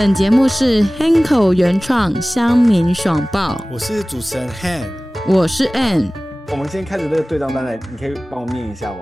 本节目是 Hanko 原创乡民爽爆，我是主持人 Han，我是 Ann。我们先开始这个对账单来，你可以帮我念一下吗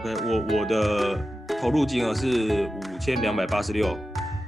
？OK，我我的投入金额是五千两百八十六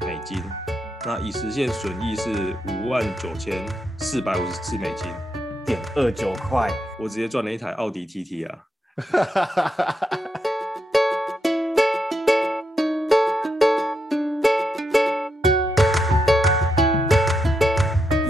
美金，那已实现损益是五万九千四百五十四美金，点二九块，我直接赚了一台奥迪 TT 啊！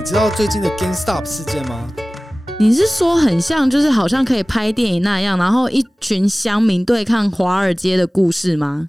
知道最近的 GameStop 事件吗？你是说很像，就是好像可以拍电影那样，然后一群乡民对抗华尔街的故事吗？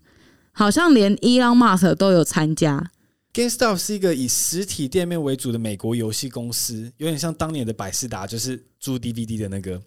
好像连 Elon Musk 都有参加。GameStop 是一个以实体店面为主的美国游戏公司，有点像当年的百事达，就是租 DVD 的那个。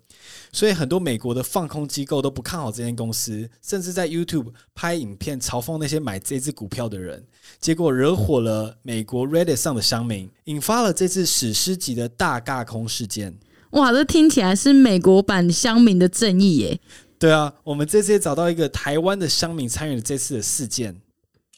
所以很多美国的放空机构都不看好这间公司，甚至在 YouTube 拍影片嘲讽那些买这只股票的人，结果惹火了美国 Reddit 上的乡民，引发了这次史诗级的大尬空事件。哇，这听起来是美国版乡民的正义耶！对啊，我们这次也找到一个台湾的乡民参与了这次的事件。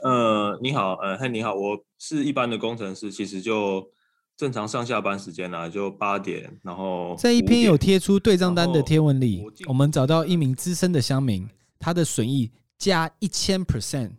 呃，你好，呃，嗨，你好，我是一般的工程师，其实就正常上下班时间啦，就八点，然后在一篇有贴出对账单的贴文里，我们找到一名资深的乡民，他的损益加一千 percent，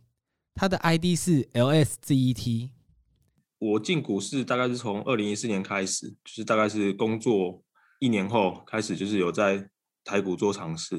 他的 ID 是 LSZET。我进股市大概是从二零一四年开始，就是大概是工作。一年后开始就是有在台股做尝试，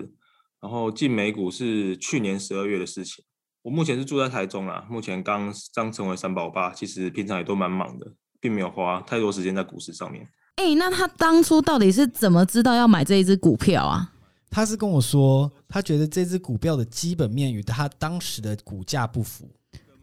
然后进美股是去年十二月的事情。我目前是住在台中啦，目前刚刚成为三宝爸，其实平常也都蛮忙的，并没有花太多时间在股市上面。哎，那他当初到底是怎么知道要买这一只股票啊？他是跟我说，他觉得这只股票的基本面与他当时的股价不符。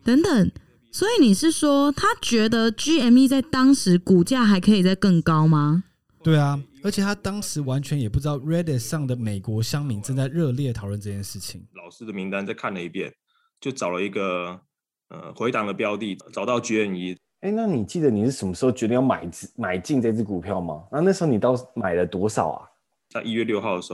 等等，所以你是说他觉得 GME 在当时股价还可以再更高吗？对啊。而且他当时完全也不知道 Reddit 上的美国乡民正在热烈讨论这件事情。老师的名单再看了一遍，就找了一个呃回档的标的，找到 GNE。哎，那你记得你是什么时候决定要买买进这只股票吗？那那时候你到买了多少啊？在一月六号的时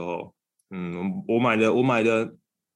候，嗯，我买的我买的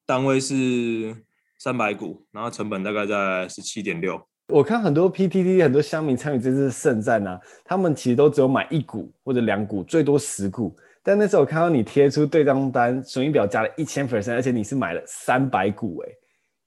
单位是三百股，然后成本大概在十七点六。我看很多 PTT 很多乡民参与这次圣战呢，他们其实都只有买一股或者两股，最多十股。但那时候我看到你贴出对账单，损益表加了一千 percent，而且你是买了三百股，哎，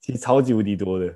其实超级无敌多的。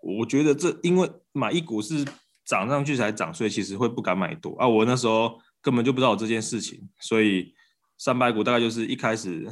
我觉得这因为买一股是涨上去才涨，所以其实会不敢买多啊。我那时候根本就不知道这件事情，所以三百股大概就是一开始，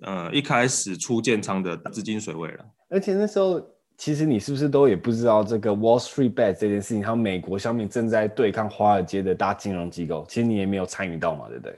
呃，一开始出建仓的资金水位了。而且那时候。其实你是不是都也不知道这个 Wall Street Bet 这件事情？还有美国小米正在对抗华尔街的大金融机构，其实你也没有参与到嘛，对不对？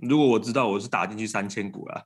如果我知道，我是打进去三千股了。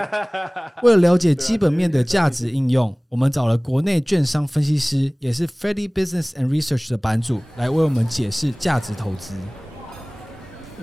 为了了解基本面的价值应用，我们找了国内券商分析师，也是 Freddie Business and Research 的版主，来为我们解释价值投资。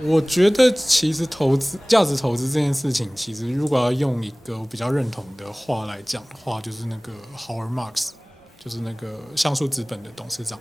我觉得其实投资价值投资这件事情，其实如果要用一个我比较认同的话来讲的话，就是那个 Howard Marks，就是那个像素资本的董事长，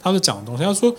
他是讲的东西。他说，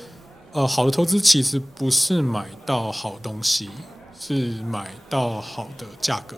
呃，好的投资其实不是买到好东西，是买到好的价格。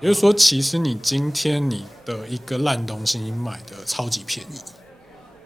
也就是说，其实你今天你的一个烂东西，你买的超级便宜，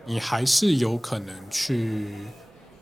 你还是有可能去，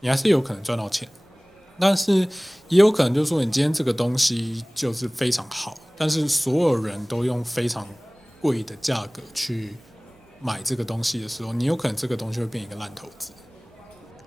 你还是有可能赚到钱。但是也有可能就是说，你今天这个东西就是非常好，但是所有人都用非常贵的价格去买这个东西的时候，你有可能这个东西会变一个烂投资。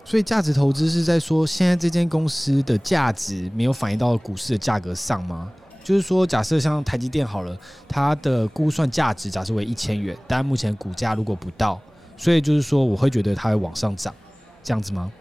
所以价值投资是在说，现在这间公司的价值没有反映到股市的价格上吗？就是说，假设像台积电好了，它的估算价值假设为一千元，但目前股价如果不到，所以就是说，我会觉得它会往上涨，这样子吗？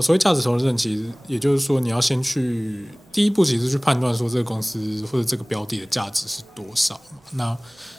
所谓价值投资人，其实也就是说，你要先去第一步，其实去判断说这个公司或者这个标的的价值是多少。那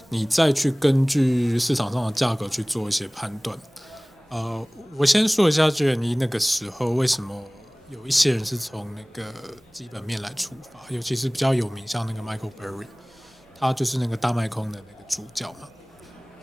你再去根据市场上的价格去做一些判断。呃，我先说一下，觉得你那个时候为什么有一些人是从那个基本面来出发，尤其是比较有名，像那个 Michael Burry，他就是那个大卖空的那个主角嘛。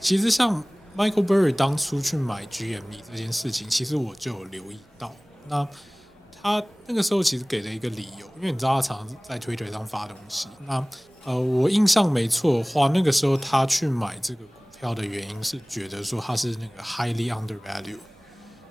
其实像 Michael Burry 当初去买 GME 这件事情，其实我就有留意到。那他那个时候其实给了一个理由，因为你知道他常常在 Twitter 上发东西。那呃，我印象没错的话，那个时候他去买这个票的原因是觉得说它是那个 highly undervalue，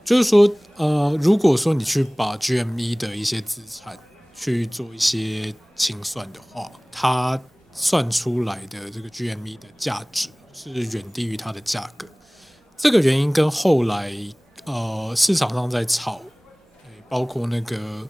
就是说，呃，如果说你去把 GME 的一些资产去做一些清算的话，它算出来的这个 GME 的价值是远低于它的价格。这个原因跟后来呃市场上在炒，包括那个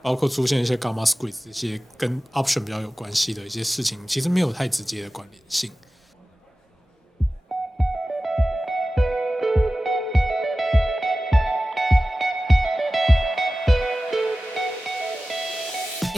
包括出现一些 gamma squeeze 这些跟 option 比较有关系的一些事情，其实没有太直接的关联性。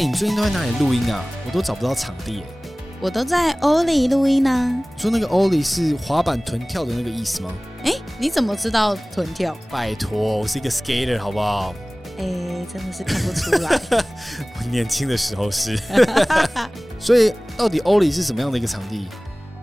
哎、你最近都在哪里录音啊？我都找不到场地哎。我都在欧里录音呢、你说那个 Ollie 是滑板臀跳的那个意思吗？哎，你怎么知道臀跳？拜托，我是一个 skater 好不好？哎，真的是看不出来。我年轻的时候是。所以到底 Ollie 是什么样的一个场地？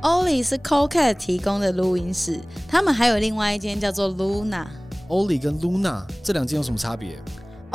欧里是 Cocat 提供的录音室，他们还有另外一间叫做 Luna。Ollie 跟 Luna 这两间有什么差别？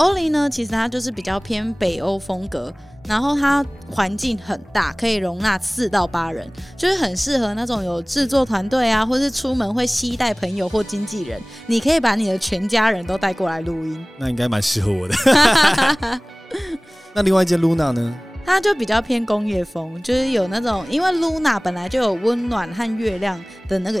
欧里呢，其实它就是比较偏北欧风格，然后它环境很大，可以容纳四到八人，就是很适合那种有制作团队啊，或是出门会携带朋友或经纪人，你可以把你的全家人都带过来录音。那应该蛮适合我的。那另外一间 Luna 呢？它就比较偏工业风，就是有那种，因为 Luna 本来就有温暖和月亮的那个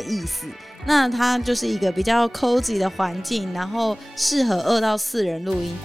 意思，那它就是一个比较 cozy 的环境，然后适合二到四人录音。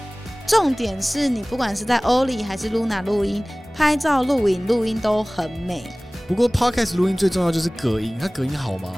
重点是你不管是在 Oli 还是 Luna 录音，拍照、录影、录音都很美。不过 Podcast 录音最重要就是隔音，它隔音好吗？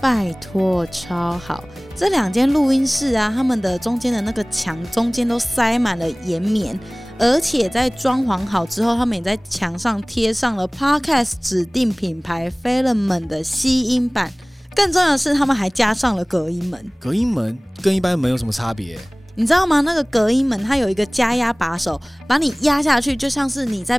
拜托，超好！这两间录音室啊，他们的中间的那个墙中间都塞满了岩棉，而且在装潢好之后，他们也在墙上贴上了 Podcast 指定品牌 Filament 的吸音板。更重要的是，他们还加上了隔音门。隔音门跟一般门有什么差别？你知道吗？那个隔音门它有一个加压把手，把你压下去，就像是你在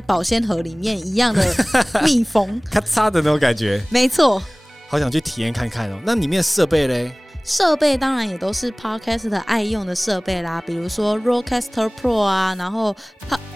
保鲜盒里面一样的 密封。咔嚓的那种感觉，没错，好想去体验看看哦。那里面的设备嘞？设备当然也都是 Podcast 的爱用的设备啦，比如说 Rodecaster Pro 啊，然后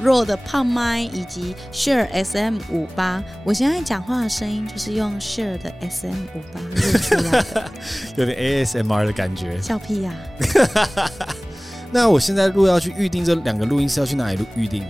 Rode 的胖麦以及 Share SM 五八。我现在讲话的声音就是用 Share 的 SM 五八录出来的，有点 ASMR 的感觉。笑屁呀、那我现在如果要去预定这两个录音室，要去哪里录预定？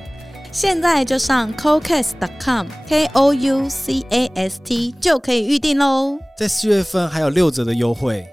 现在就上 Cocast.com K O U C A S T 就可以预定喽。在四月份还有六折的优惠。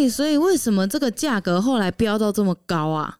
哎、所以为什么这个价格后来飙到这么高啊？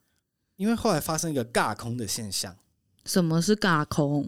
因为后来发生一个尬空的现象，什么是尬空？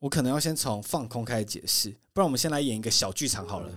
我可能要先从放空开始解释，不然我们先来演一个小剧场好了。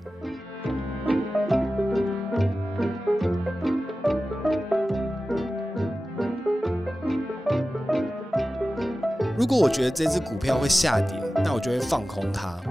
如果我觉得这只股票会下跌，那我就会放空它。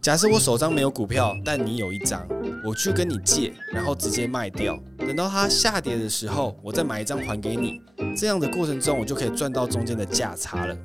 假设我手上没有股票，但你有一张，我去跟你借，然后直接卖掉，等到它下跌的时候，我再买一张还给你。这样的过程中，我就可以赚到中间的价差了。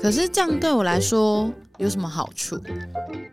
可是这样对我来说有什么好处？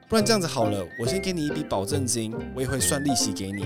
不然这样子好了，我先给你一笔保证金，我也会算利息给你，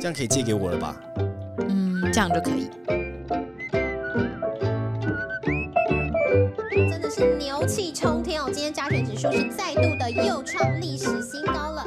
这样可以借给我了吧？嗯，这样就可以。真的是牛气冲天哦！今天加权指数是再度的又创历史新高了。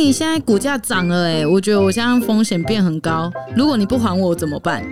哎、现在股价涨了哎、我觉得我现在风险变很高。如果你不还我怎么办？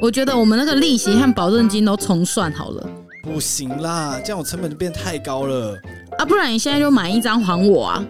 我觉得我们那个利息和保证金都重算好了不行啦，这样我成本就变太高了。啊，不然你现在就买一张还我啊！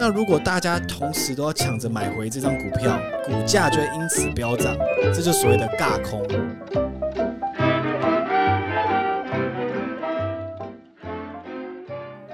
那如果大家同时都要抢着买回这张股票，股价就会因此飙涨，这就所谓的尬空。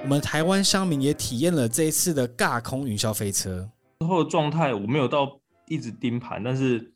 我们台湾商民也体验了这一次的尬空云霄飞车。之后的状态我没有到一直盯盘，但是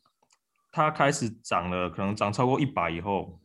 它开始涨了，可能涨超过一百以后，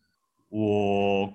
我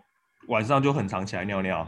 晚上就很常起来尿尿，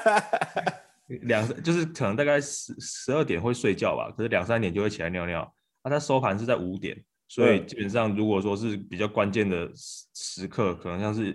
两就是可能大概十十二点会睡觉吧，可是两三点就会起来尿尿。那、它收盘是在五点，所以嗯基本上如果说是比较关键的时时刻，可能像是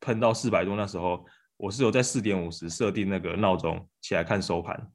喷到四百多那时候，我是有在四点五十设定那个闹钟起来看收盘。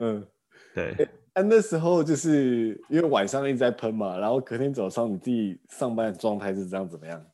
嗯，对，啊，那时候就是因为晚上一直在喷嘛，然后隔天早上你自己上班的状态是这样怎么样？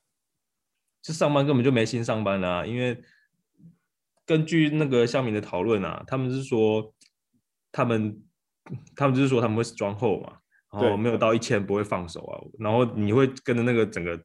就上班根本就没心上班啦、因为根据那个乡民的讨论啊，他们是说他们他们就是说他们会 strong hold 嘛，然后对没有到一千不会放手啊，然后你会跟着那个整个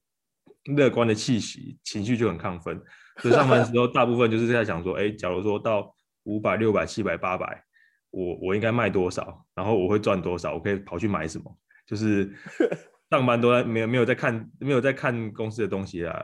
乐观的气息，情绪就很亢奋。所以上班的时候，大部分就是在想说，哎，假如说到五百、六百、七百、八百，我我应该卖多少，然后我会赚多少，我可以跑去买什么，就是 上班都在没有没有在看没有在看公司的东西啊，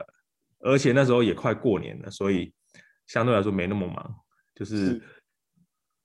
而且那时候也快过年了，所以相对来说没那么忙，就是是。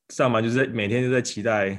上班就是在每天就在期待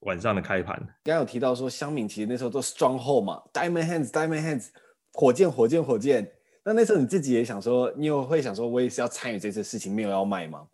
晚上的开盘。刚刚有提到说，香敏其实那时候都 stronghold 嘛，diamond hands，diamond hands，火箭，火箭，火箭。那那时候你自己也想说，你有会想说，我也是要参与这次事情，没有要卖吗？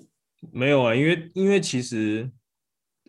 没有啊，因为因为其实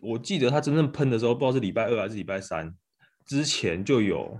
我记得他真正喷的时候，不知道是礼拜二还是礼拜三之前就有，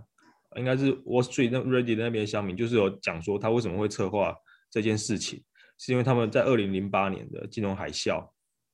应该是 Wall Street 那 Ready 那边的乡民就是有讲说他为什么会策划这件事情，是因为他们在二零零八年的金融海啸，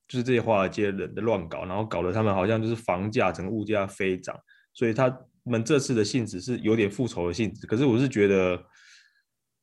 就是这些华尔街人的乱搞，然后搞得他们好像就是房价整个物价飞涨，所以他们这次的性质是有点复仇的性质。可是我是觉得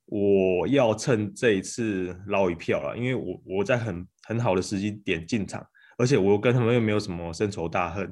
我要趁这一次捞一票了，因为我我在很很好的时机点进场，而且我跟他们又没有什么深仇大恨，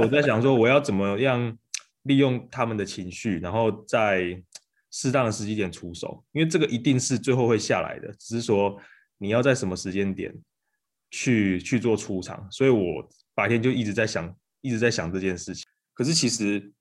我在想说我要怎么样利用他们的情绪，然后在适当的时机点出手，因为这个一定是最后会下来的，只是说你要在什么时间点去去做出场，所以我白天就一直在想，一直在想这件事情。可是其实，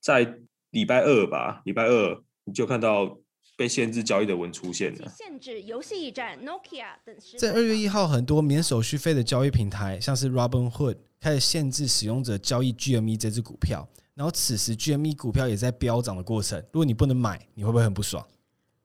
在礼拜二吧，礼拜二你就看到被限制交易的文出现了。限制游戏驿站、Nokia 等实在二月一号，很多免手续费的交易平台，像是 Robinhood 开始限制使用者交易 GME 这只股票，然后此时 GME 股票也在飙涨的过程。如果你不能买，你会不会很不爽？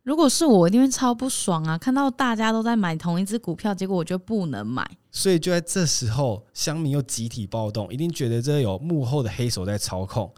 如果是我，我一定会超不爽啊！看到大家都在买同一只股票，结果我就不能买。所以就在这时候，乡民又集体暴动，一定觉得这有幕后的黑手在操控。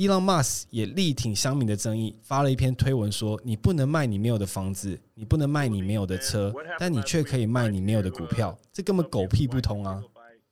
Elon Musk 也力挺乡民的争议，发了一篇推文说：“你不能卖你没有的房子，你不能卖你没有的车，但你却可以卖你没有的股票，这根本狗屁不通啊！”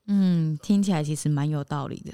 嗯，听起来其实蛮有道理的。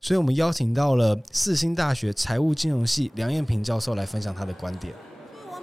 所以我们邀请到了四星大学财务金融系梁艳平教授来分享他的观点。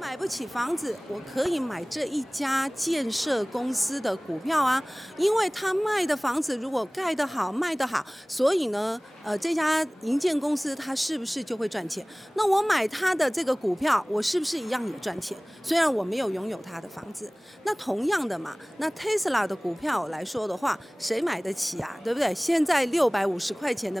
买不起房子，我可以买这一家建设公司的股票啊，因为他卖的房子如果盖得好、卖得好，所以呢，呃，这家营建公司它是不是就会赚钱？那我买他的这个股票，我是不是一样也赚钱？虽然我没有拥有他的房子，那同样的嘛，那 Tesla 的股票来说的话，谁买得起啊？对不对？现在六百五十块钱的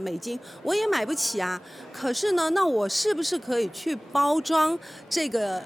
美金，我也买不起啊。可是呢，那我是不是可以去包装这个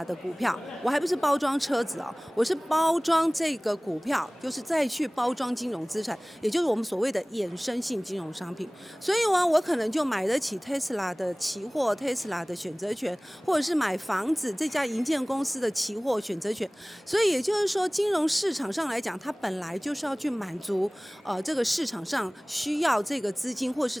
的股票，我还不是包装车子哦，我是包装这个股票，就是再去包装金融资产，也就是我们所谓的衍生性金融商品。所以呢，我可能就买得起 Tesla 的期货、Tesla 的选择权，或者是买房子这家银建公司的期货选择权。所以也就是说，金融市场上来讲，它本来就是要去满足呃这个市场上需要这个资金或是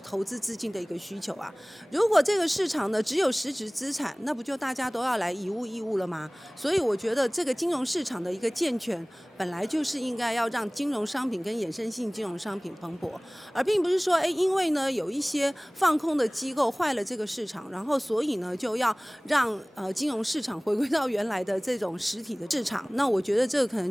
投资资金的一个需求啊。如果这个市场呢只有实质资产，那不就大家都要来以物易物了吗？所以我觉得这个金融市场的一个健全，本来就是应该要让金融商品跟衍生性金融商品蓬勃，而并不是说，哎，因为呢有一些放空的机构坏了这个市场，然后所以呢就要让呃金融市场回归到原来的这种实体的市场。那我觉得这个可能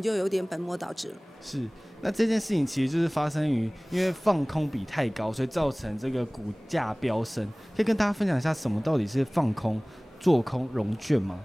就有点本末倒置了。是，那这件事情其实就是发生于因为放空比太高，所以造成这个股价飙升。可以跟大家分享一下，什么到底是放空、做空融券吗？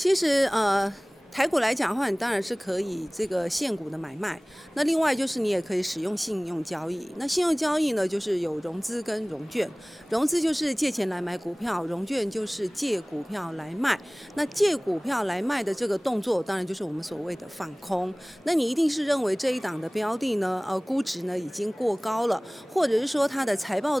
其实呃。台股来讲的话，你当然是可以这个现股的买卖。那另外就是你也可以使用信用交易。那信用交易呢，就是有融资跟融券。融资就是借钱来买股票，融券就是借股票来卖。那借股票来卖的这个动作，当然就是我们所谓的放空。那你一定是认为这一档的标的呢，呃，估值呢已经过高了，或者是说它的财报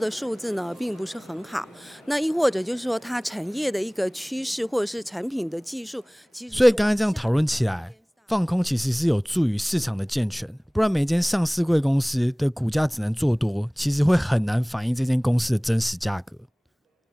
的数字呢并不是很好。那亦或者就是说它产业的一个趋势，或者是产品的技术，其实所以刚才这样讨论起来，放空其实是有助于市场的健全，不然每间上市贵公司的股价只能做多，其实会很难反映这间公司的真实价格。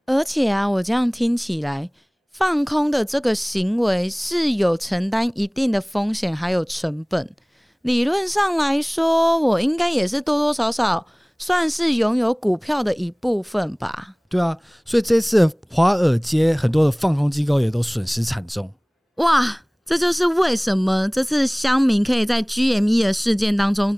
而且啊，我这样听起来，放空的这个行为是有承担一定的风险还有成本。理论上来说，我应该也是多多少少算是拥有股票的一部分吧。对啊，所以这次华尔街很多的放空机构也都损失惨重。哇，这就是为什么这次乡民可以在 GME 的事件当中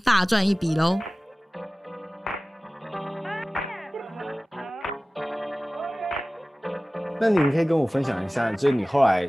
大赚一笔喽。那你可以跟我分享一下，就是你后来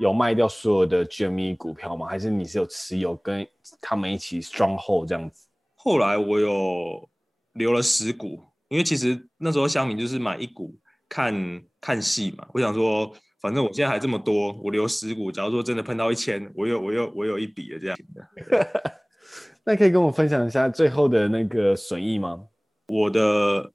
有卖掉所有的 GME 股票吗？还是你是有持有跟他们一起 stronghold 这样子？后来我有留了十股，因为其实那时候乡民就是买一股看看戏嘛。我想说，反正我现在还这么多，我留十股，假如说真的碰到一千，我有我有我有一笔的这样的。那可以跟我分享一下最后的那个损益吗？我的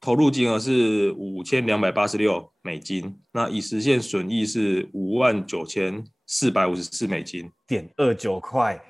投入金额是五千两百八十六美金，那已实现损益是五万九千四百五十四美金。点二九块，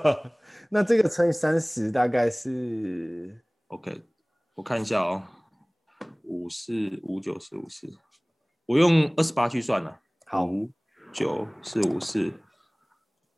那这个乘以三十大概是 OK，我看一下哦，五四五九四五四，我用二十八去算了，好五九四五四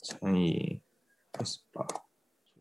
乘以二十八，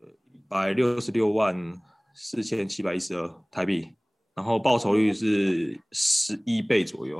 一百六十六万四千七百一十二台币，然后报酬率是十一倍左右。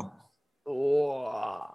哇，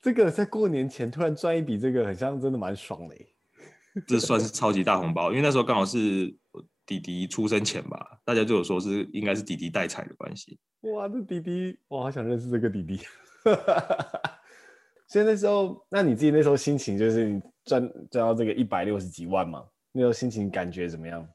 这个在过年前突然赚一笔，这个很像真的蛮爽的耶。这算是超级大红包，因为那时候刚好是我弟弟出生前吧，大家就有说是应该是弟弟带彩的关系。哇，这弟弟，我好想认识这个弟弟。所以那时候，那你自己那时候心情就是你赚赚到这个一百六十几万嘛？那时候心情感觉怎么样？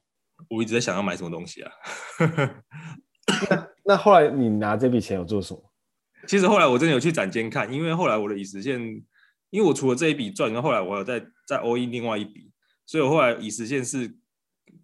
我一直在想要买什么东西啊。那后来你拿这笔钱有做什么？其实后来我真的有去展间看，因为后来我的已实现，因为我除了这一笔赚，然后后来我有在在 all in 另外一笔，所以我后来已实现是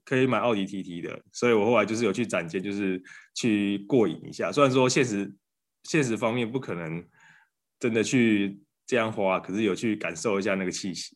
可以买奥迪 TT 的，所以我后来就是有去展间，就是去过瘾一下。虽然说现实现实方面不可能真的去这样花，可是有去感受一下那个气息。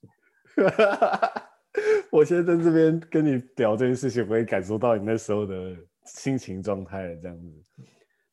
我现在在这边跟你聊这件事情，我会感受到你那时候的心情状态了。这样子，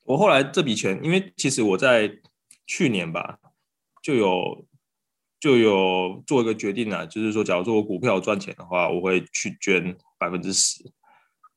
我后来这笔钱，因为其实我在去年吧，就有就有做一个决定啊，就是说，假如说我股票赚钱的话，我会去捐百分之十。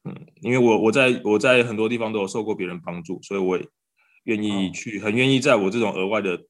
嗯，因为我我在我在很多地方都有受过别人帮助，所以我也愿意去，很愿意在我这种额外的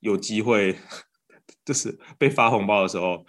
有机会，就是被发红包的时候。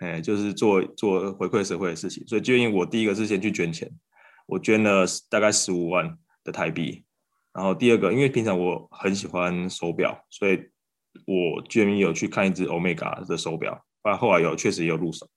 哎，就是做做回馈社会的事情，所以就因为我第一个是先去捐钱，我捐了大概十五万的台币，然后第二个，因为平常我很喜欢手表，所以我居然有去看一只 Omega 的手表，后来后来有确实也有入手，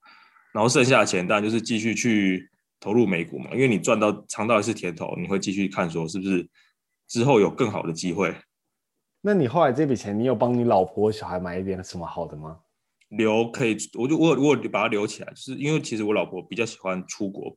然后剩下的钱当然就是继续去投入美股嘛，因为你赚到尝到一次甜头，你会继续看说是不是之后有更好的机会。那你后来这笔钱，你有帮你老婆小孩买一点什么好的吗？留可以，我就我我把它留起来，就是因为其实我老婆比较喜欢出国，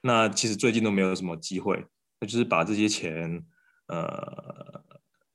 那其实最近都没有什么机会，那就是把这些钱呃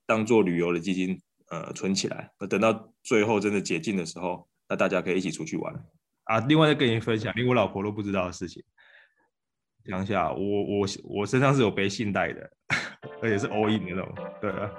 当做旅游的基金呃存起来，那等到最后真的解禁的时候，那大家可以一起出去玩啊。另外再跟你分享，连我老婆都不知道的事情，讲一下，我我我身上是有背信贷的，而且是 all in 的那种，对啊。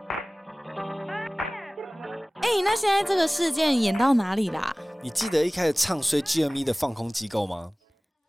哎、那现在这个事件演到哪里啦？你记得一开始唱衰 GME 的放空机构吗？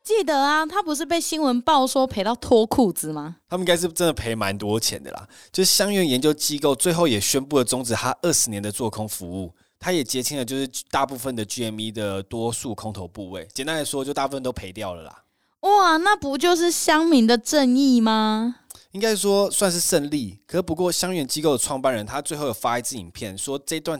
记得啊，他不是被新闻报说赔到脱裤子吗？他们应该是真的赔蛮多钱的啦。就是香源研究机构最后也宣布了终止他二十年的做空服务，他也结清了就是大部分的 GME 的多数空头部位。简单来说，就大部分都赔掉了啦。哇，那不就是乡民的正义吗？应该说算是胜利。可不过，香源机构的创办人他最后有发一支影片，说这段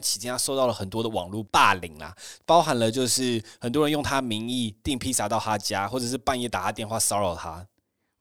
期间他受到了很多的网络霸凌啦，包含了就是很多人用他名义订披萨到他家，或者是半夜打他电话骚扰他。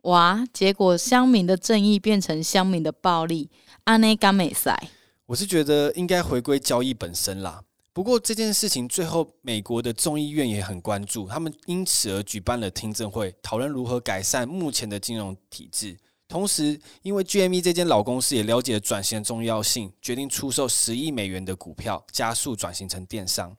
哇，结果乡民的正义变成乡民的暴力，阿内甘美赛。我是觉得应该回归交易本身啦。不过这件事情最后，美国的众议院也很关注，他们因此而举办了听证会，讨论如何改善目前的金融体制。同时，因为 GME 这间老公司也了解了转型的重要性，决定出售十亿美元的股票，加速转型成电商。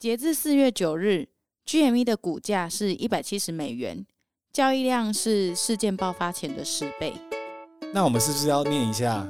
截至四月九日，GME 的股价是一百七十美元，交易量是事件爆发前的十倍。那我们是不是要念一下？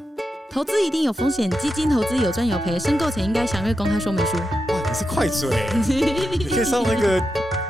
投资一定有风险，基金投资有赚有赔，申购前应该详阅公开说明书。哇，你是快嘴，你可以上那个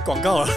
广告了。